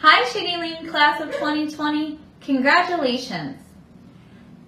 Hi Shady Lane class of 2020, congratulations.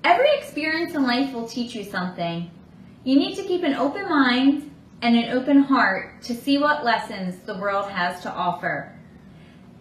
Every experience in life will teach you something. You need to keep an open mind and an open heart to see what lessons the world has to offer.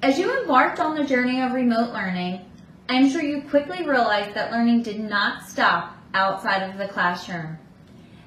As you embarked on the journey of remote learning, I'm sure you quickly realized that learning did not stop outside of the classroom.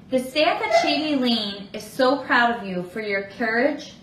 The staff at Shady Lane is so proud of you for your courage,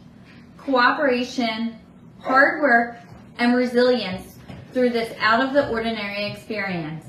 cooperation, hard work, and resilience through this out of the ordinary experience.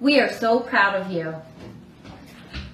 We are so proud of you.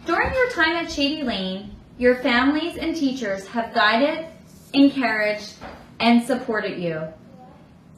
During your time at Shady Lane, your families and teachers have guided, encouraged, and supported you.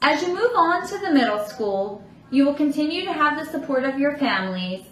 As you move on to the middle school, you will continue to have the support of your families.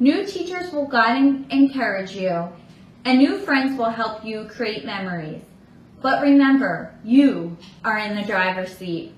New teachers will guide and encourage you, and new friends will help you create memories. But remember, you are in the driver's seat.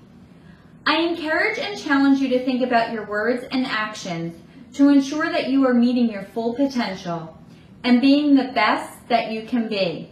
I encourage and challenge you to think about your words and actions to ensure that you are meeting your full potential and being the best that you can be.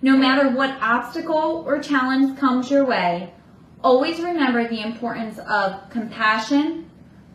No matter what obstacle or challenge comes your way, always remember the importance of compassion,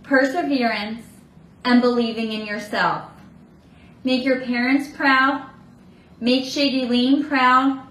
perseverance, and believing in yourself. Make your parents proud, make Shady Lane proud,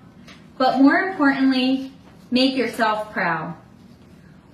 but more importantly, make yourself proud.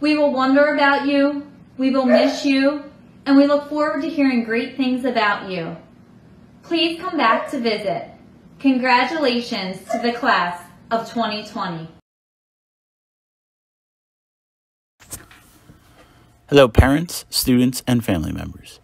We will wonder about you, we will miss you, and we look forward to hearing great things about you. Please come back to visit. Congratulations to the class of 2020. Hello parents, students, and family members.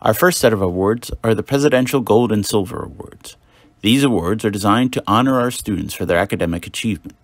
Our first set of awards are the Presidential Gold and Silver Awards. These awards are designed to honor our students for their academic achievement.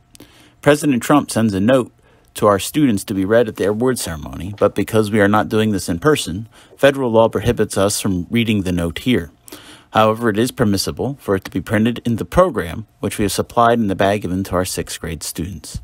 President Trump sends a note to our students to be read at the award ceremony, but because we are not doing this in person, federal law prohibits us from reading the note here. However, it is permissible for it to be printed in the program, which we have supplied in the bag given to our sixth grade students.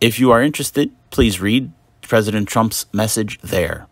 If you are interested, please read President Trump's message there.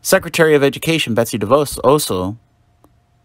Secretary of Education Betsy DeVos also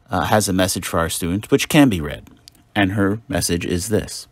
uh, has a message for our students, which can be read. And her message is this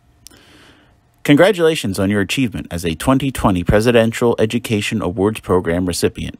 Congratulations on your achievement as a 2020 Presidential Education Awards Program recipient.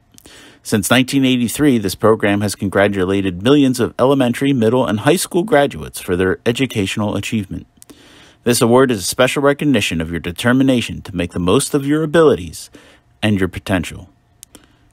Since 1983, this program has congratulated millions of elementary, middle, and high school graduates for their educational achievement. This award is a special recognition of your determination to make the most of your abilities and your potential.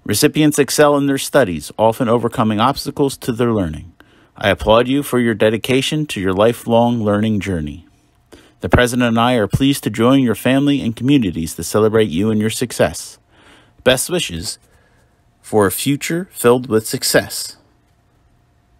Recipients excel in their studies, often overcoming obstacles to their learning. I applaud you for your dedication to your lifelong learning journey. The President and I are pleased to join your family and communities to celebrate you and your success. Best wishes for a future filled with success.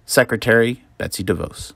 Secretary Betsy DeVos.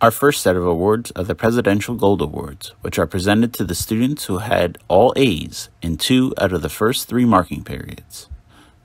Our first set of awards are the Presidential Gold Awards, which are presented to the students who had all A's in two out of the first three marking periods.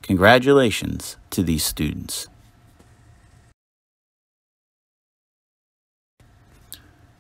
Congratulations to these students.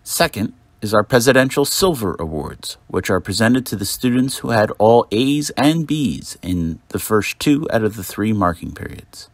Second is our Presidential Silver Awards, which are presented to the students who had all A's and B's in the first two out of the three marking periods.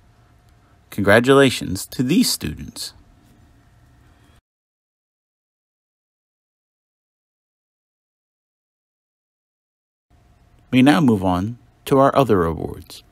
Congratulations to these students. We now move on to our other awards.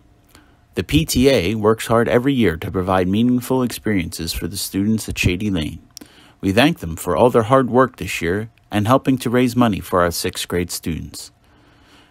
The PTA works hard every year to provide meaningful experiences for the students at Shady Lane. We thank them for all their hard work this year and helping to raise money for our sixth grade students.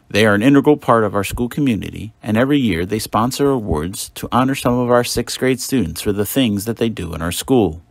They are an integral part of our school community, and every year they sponsor awards to honor some of our sixth grade students for the things that they do in our school.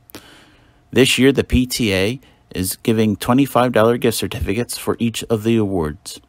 This year, the PTA is giving $25 gift certificates for each of the awards.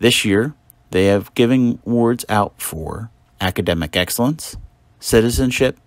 This year, they have given awards out for academic excellence, citizenship,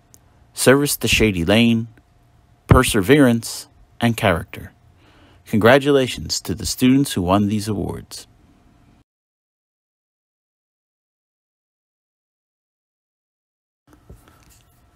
service to Shady Lane, perseverance, and character. Congratulations to the students who won these awards.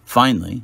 Finally,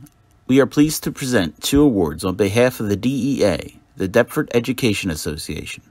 we are pleased to present two awards on behalf of the DEA, the Deptford Education Association,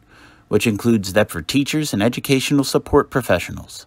which includes Deptford teachers and educational support professionals.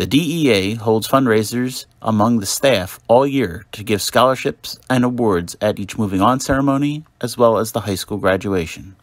The DEA holds fundraisers among the staff all year to give scholarships and awards at each moving on ceremony, as well as the high school graduation.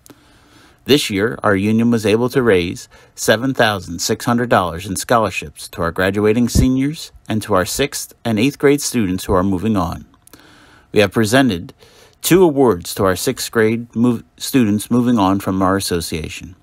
This year, our union was able to raise $7,600 in scholarships to our graduating seniors and to our 6th and 8th grade students who are moving on. We have presented two awards to our 6th grade move- students moving on from our association.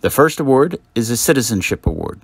The first award is a Citizenship Award.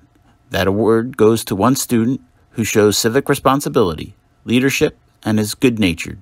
That award goes to one student who shows civic responsibility, leadership, and is good natured.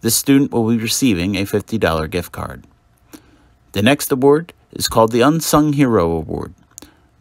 This student will be receiving a $50 gift card. The next award is called the Unsung Hero Award.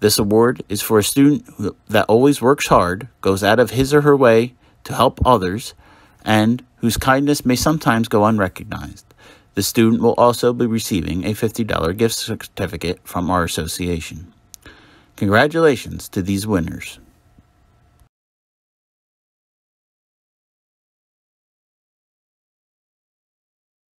This award is for a student that always works hard, goes out of his or her way to help others, and whose kindness may sometimes go unrecognized. The student will also be receiving a $50 gift certificate from our association. Congratulations to these winners.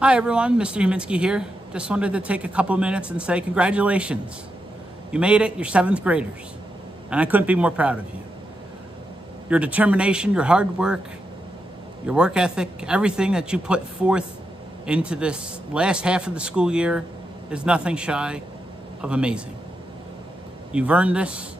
Hi everyone, Mr. Huminski here. Just wanted to take a couple minutes and say congratulations. You made it, you're seventh graders, and I couldn't be more proud of you. Your determination, your hard work, your work ethic, everything that you put forth into this last half of the school year is nothing shy of amazing. You've earned this.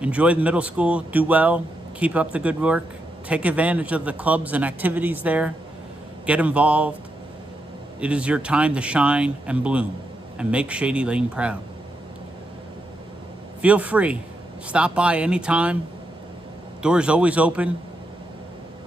Enjoy the middle school, do well, keep up the good work, take advantage of the clubs and activities there, get involved it is your time to shine and bloom and make Shady Lane proud. Feel free. Stop by anytime. Doors always open.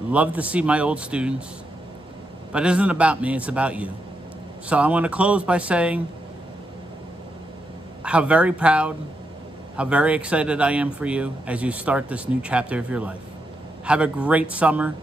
Love to see my old students. But it isn't about me, it's about you. So I want to close by saying how very proud, how very excited I am for you as you start this new chapter of your life. Have a great summer,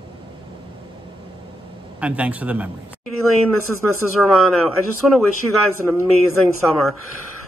and thanks for the memories. Shady Lane, this is Mrs. Romano. I just want to wish you guys an amazing summer.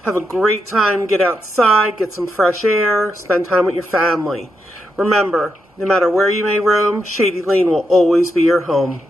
Have a great time, get outside, get some fresh air, spend time with your family. Remember, no matter where you may roam, Shady Lane will always be your home.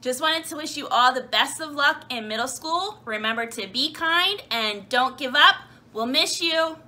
Just wanted to wish you all the best of luck in middle school. Remember to be kind and don't give up. We'll miss you.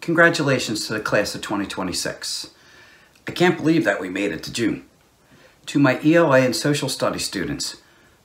Congratulations to the class of 2026. I can't believe that we made it to June. To my ELA and social studies students,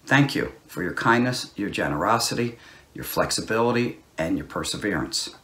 thank you for your kindness, your generosity, your flexibility, and your perseverance.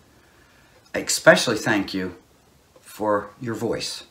I especially thank you for your voice.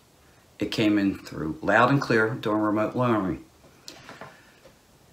It came in through loud and clear during remote learning.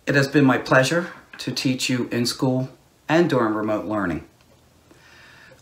It has been my pleasure to teach you in school and during remote learning.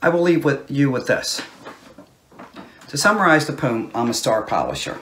I will leave with you with this. To summarize the poem, I'm a star polisher.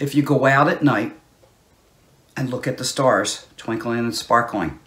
If you go out at night and look at the stars twinkling and sparkling,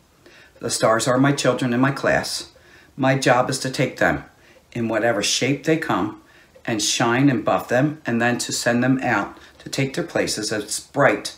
the stars are my children in my class. My job is to take them in whatever shape they come and shine and buff them and then to send them out to take their places as bright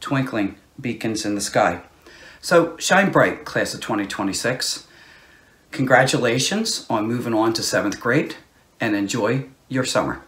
twinkling beacons in the sky. So shine bright, class of 2026. Congratulations on moving on to seventh grade and enjoy your summer.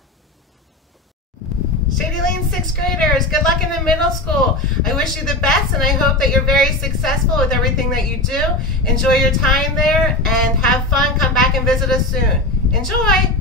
Shady Lane sixth graders, good luck in the middle school. I wish you the best and I hope that you're very successful with everything that you do. Enjoy your time there and have fun. Come back and visit us soon. Enjoy!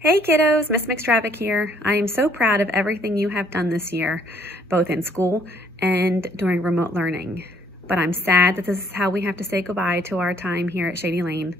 Hey kiddos, Miss McStravick here. I am so proud of everything you have done this year, both in school and during remote learning. But I'm sad that this is how we have to say goodbye to our time here at Shady Lane.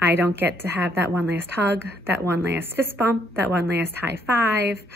I don't get to have that one last hug, that one last fist bump, that one last high five.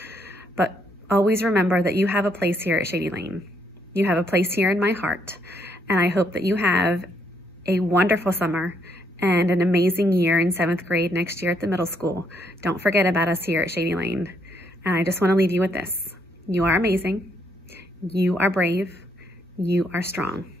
But always remember that you have a place here at Shady Lane. You have a place here in my heart. And I hope that you have a wonderful summer and an amazing year in seventh grade next year at the middle school. Don't forget about us here at Shady Lane. And I just want to leave you with this. You are amazing. You are brave. You are strong.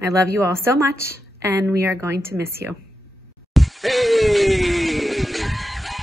I love you all so much, and we are going to miss you. Hey!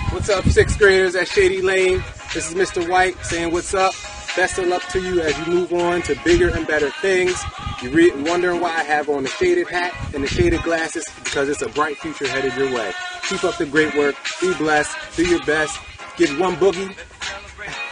What's up, sixth graders at Shady Lane? This is Mr. White saying what's up. Best of luck to you as you move on to bigger and better things. You're re- wondering why I have on the shaded hat and the shaded glasses because it's a bright future headed your way. Keep up the great work. Be blessed. Do your best. Give one boogie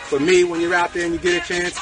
for me when you're out there and you get a chance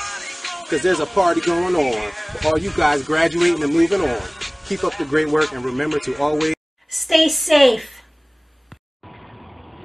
because there's a party going on for all you guys graduating and moving on. Keep up the great work and remember to always Stay safe.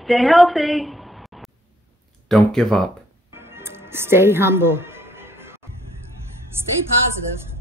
Stay healthy. Don't give up. Stay humble. Stay positive.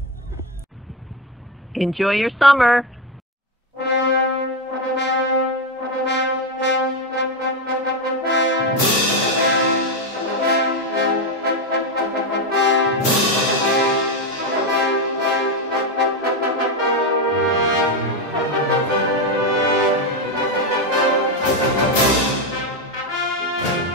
Enjoy your summer.